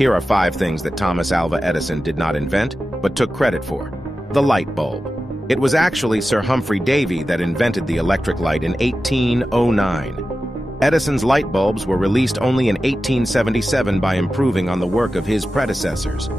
Here are five things that Thomas Alva Edison did not invent, but took credit for. The light bulb. It was actually Sir Humphrey Davy that invented the electric light in 1809. Edison's light bulbs were released only in 1877 by improving on the work of his predecessors.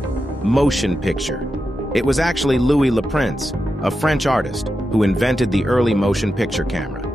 Motion picture. It was actually Louis Le Prince, a French artist, who invented the early motion picture camera.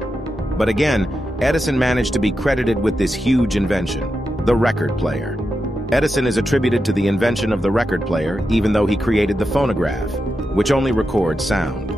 But again, Edison managed to be credited with this huge invention, the record player. Edison is attributed to the invention of the record player, even though he created the phonograph, which only records sound.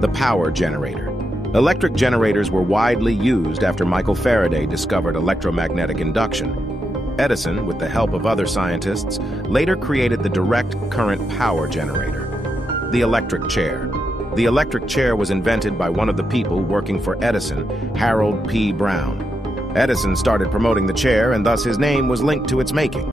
The power generator. Electric generators were widely used after Michael Faraday discovered electromagnetic induction. Edison, with the help of other scientists, later created the direct current power generator. The electric chair. The electric chair was invented by one of the people working for Edison, Harold P. Brown. Edison started promoting the chair and thus his name was linked to its making.